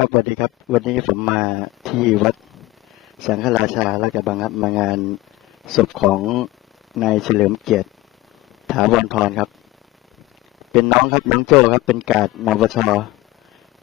ครับสวัสดีครับ วันนี้ผมมาที่วัดสังฆราชาและกระบังครับมางานศพของนายเฉลิมเกียรติถาวรพรครับ เป็นน้องครับน้องโจ้ครับ เป็นกาดนวช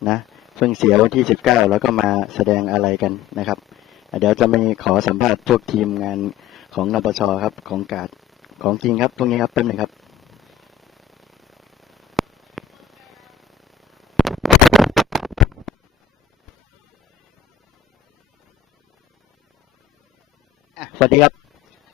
นะเพิ่งเสียวันที่สิบเก้าแล้วก็มาแสดงอะไรกันนะครับ เดี๋ยวจะมีขอสัมภาษณ์พวกทีมงานของนปชครับ ของกาดของจริงครับตรงนี้ครับแป๊บหนึ่งครับ อะสวัสดีครับ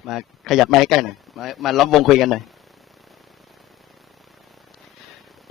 มาขยับมาใกล้หน่อยมามาล้อมวงคุยกันหน่อย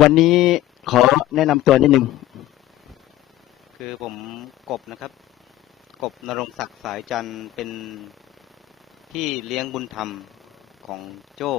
วันนี้ขอแนะนำตัวนิดนึง คือผมกบนะครับ กบนรงศักดิ์สายจันทร์เป็นพี่เลี้ยงบุญธรรมของโจ้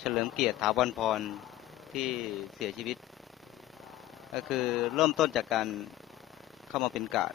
เฉลิมเกียรติถาวรพรที่เสียชีวิต ก็คือเริ่มต้นจากการเข้ามาเป็นกาด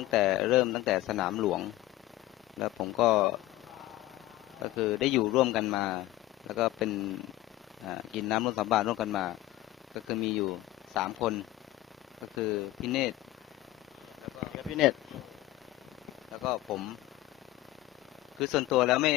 ตั้งแต่เริ่มตั้งแต่สนามหลวง แล้วผมก็ก็คือได้อยู่ร่วมกันมา แล้วก็เป็นกินน้ำร่วมสาบานร่วมกันมา ก็คือมีอยู่สามคน ก็คือพี่เนตรแล้วก็พี่เนตรแล้วก็ผม คือส่วนตัวแล้วไม่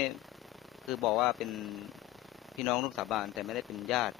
คือบอกว่าเป็นพี่น้องร่วมสาบานแต่ไม่ได้เป็นญาติ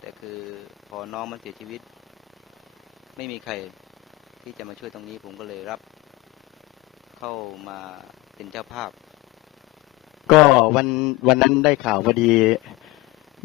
แต่คือพอน้องมันเสียชีวิต ไม่มีใคร ที่จะมาช่วยตรงนี้ผมก็เลยรับ เข้ามาเป็นเจ้าภาพ ก็วันวันนั้นได้ข่าวพอดี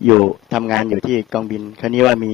อยู่ทำงานอยู่ที่กองบิน คราวนี้ว่ามี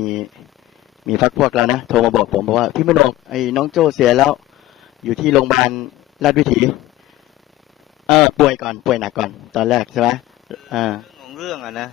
มีพักพวกเรานะโทรมาบอกผมบอกว่าพี่มโนกไอ้น้องโจ้เสียแล้ว อยู่ที่โรงพยาบาลราชวิถี เออป่วยก่อนป่วยหนักก่อน ตอนแรกใช่ไหมอ่าเรื่องของเรื่องอะนะ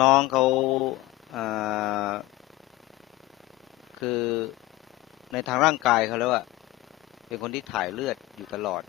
น้องเขาอ่าคือ ในทางร่างกายเขาแล้วอะเป็นคนที่ถ่ายเลือดอยู่ตลอด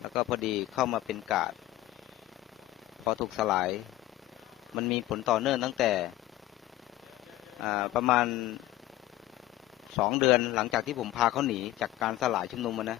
แล้วก็พอดีเข้ามาเป็นกาดพอถูกสลาย มันมีผลต่อเนื่องตั้งแต่ประมาณสองเดือนหลังจากที่ผมพาเขาหนีจากการสลายชุมนุมมานะ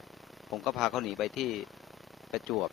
ผมก็พาเขาหนีไปที่ประจวบ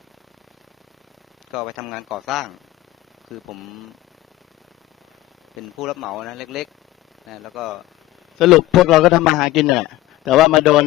ก็ไปทำงานก่อสร้าง คือผมเป็นผู้รับเหมานะเล็กๆนะแล้วก็ สรุปพวกเราก็ทำมาหากินน่ะ แต่ว่ามาโดน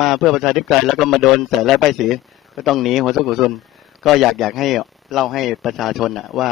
มาเพื่อประชาธิปไตยแล้วก็มาโดนใส่ไร้ป้ายสีก็ต้องหนีหัวซุกหัวซุนก็อยากอยากให้เล่าให้ประชาชนน่ะ ว่า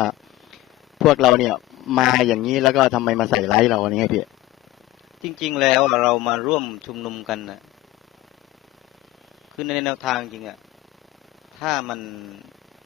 พวกเราเนี่ยมาอย่างนี้แล้วก็ทำไมมาใส่ร้ายเราอย่างเงี้ยพี่จริง ๆ แล้วเรามาร่วมชุมนุมกันนะคือในแนวทางจริงอะถ้ามัน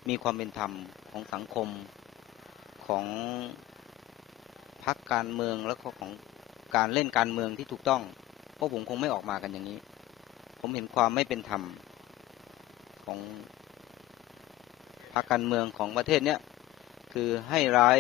มีความเป็นธรรมของสังคมของพรรคการเมืองแล้วก็ของ การเล่นการเมืองที่ถูกต้องพวกผมคงไม่ออกมากันอย่างนี้ ผมเห็นความไม่เป็นธรรมของพรรคการเมืองของประเทศเนี้ยคือให้ร้าย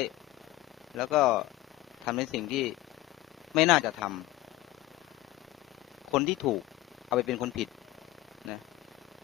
แล้วก็ทำในสิ่งที่ไม่น่าจะทำคนที่ถูกเอาไปเป็นคนผิดนะ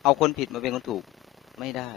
เอาคนผิดมาเป็นคนถูกไม่ได้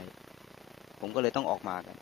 ผมก็เลยต้องออกมากัน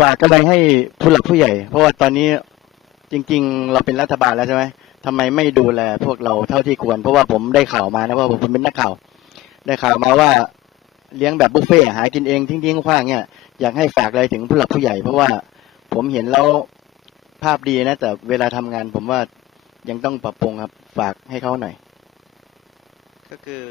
ฝากอะไรให้ผู้หลักผู้ใหญ่ เพราะว่าตอนนี้ จริง ๆ เราเป็นรัฐบาลแล้วใช่ไหมทำไมไม่ดูแลพวกเราเท่าที่ควร เพราะว่าผมได้ข่าวมานะว่าผมเป็นนักข่าว ได้ข่าวมาว่าเลี้ยงแบบบุฟเฟ่หากินเองทิ้งๆคว้างๆเนี่ยอยากให้ฝากอะไรถึงผู้หลักผู้ใหญ่ เพราะว่าผมเห็นแล้วภาพดีนะ แต่เวลาทำงานผมว่ายังต้องปรับปรุงครับฝากให้เขาหน่อย ก็คือ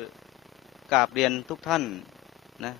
กราบเรียนทุกท่านนะ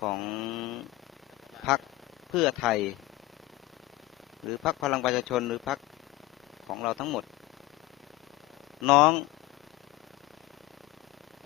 ของพรรคเพื่อไทย หรือพรรคพลังประชาชนหรือพรรคของเราทั้งหมด น้อง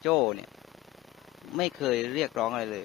โจ้เนี่ยไม่เคยเรียกร้องอะไรเลย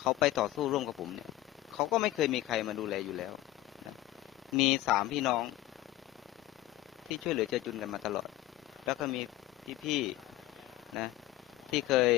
เขาไปต่อสู้ร่วมกับผมเนี่ยเขาก็ไม่เคยมีใครมาดูแลอยู่แล้วนะมีสามพี่น้อง ที่ช่วยเหลือเจอจุนกันมาตลอด แล้วก็มีพี่ๆนะ ที่เคย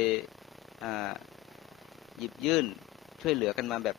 หยิบยื่นช่วยเหลือกันมาแบบ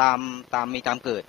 ตามตามมีตามเกิด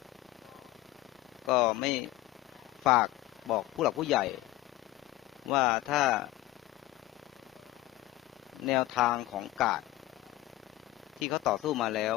ก็ไม่ฝากบอกผู้หลักผู้ใหญ่ ว่าถ้าแนวทางของกาดที่เขาต่อสู้มาแล้ว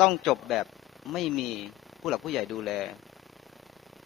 ต้องจบแบบไม่มีผู้หลักผู้ใหญ่ดูแล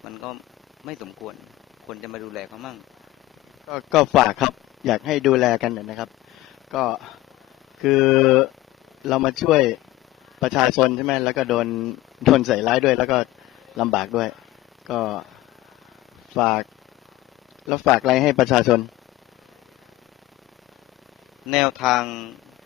มันก็ไม่สมควรควรจะมาดูแลเขามั่งก็ก็ฝากครับ อยากให้ดูแลกันนะครับ ก็คือ เรามาช่วยประชาชนใช่ไหมแล้วก็โดนโดนใส่ร้ายด้วย แล้วก็ลำบากด้วย ก็ฝาก แล้วฝากอะไรให้ประชาชน แนวทาง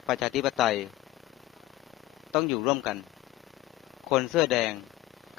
ประชาธิปไตย ต้องอยู่ร่วมกัน คนเสื้อแดง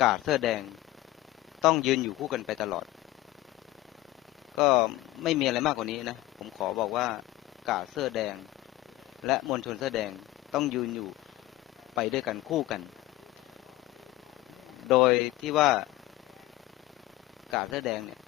กาดเสื้อแดง ต้องยืนอยู่คู่กันไปตลอด ก็ไม่มีอะไรมากกว่านี้นะ ผมขอบอกว่ากาดเสื้อแดง และมวลชนเสื้อแดง ต้องยืนอยู่ไปด้วยกันคู่กัน โดยที่ว่ากาดเสื้อแดงเนี่ย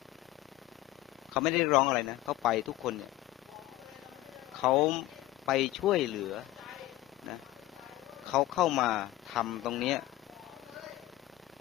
เขาไม่ได้ร้องอะไรนะเขาไปทุกคนเนี่ยเขาไปช่วยเหลือนะเขาเข้ามาทำตรงเนี้ย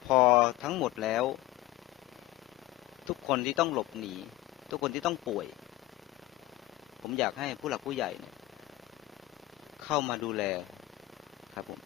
พอทั้งหมดแล้ว ทุกคนที่ต้องหลบหนี ทุกคนที่ต้องป่วย ผมอยากให้ผู้หลักผู้ใหญ่เนี่ย เข้ามาดูแลครับผม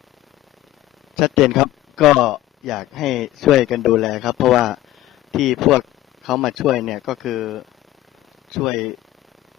ชัดเจนครับก็อยากให้ช่วยกันดูแลครับ เพราะว่าที่พวกเขามาช่วยเนี่ยก็คือช่วย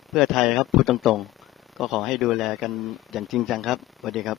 เพื่อไทยครับพูดตรงๆ ก็ขอให้ดูแลกันอย่างจริงจังครับสวัสดีครับ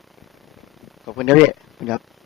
ขอบคุณนะพี่คุณครับ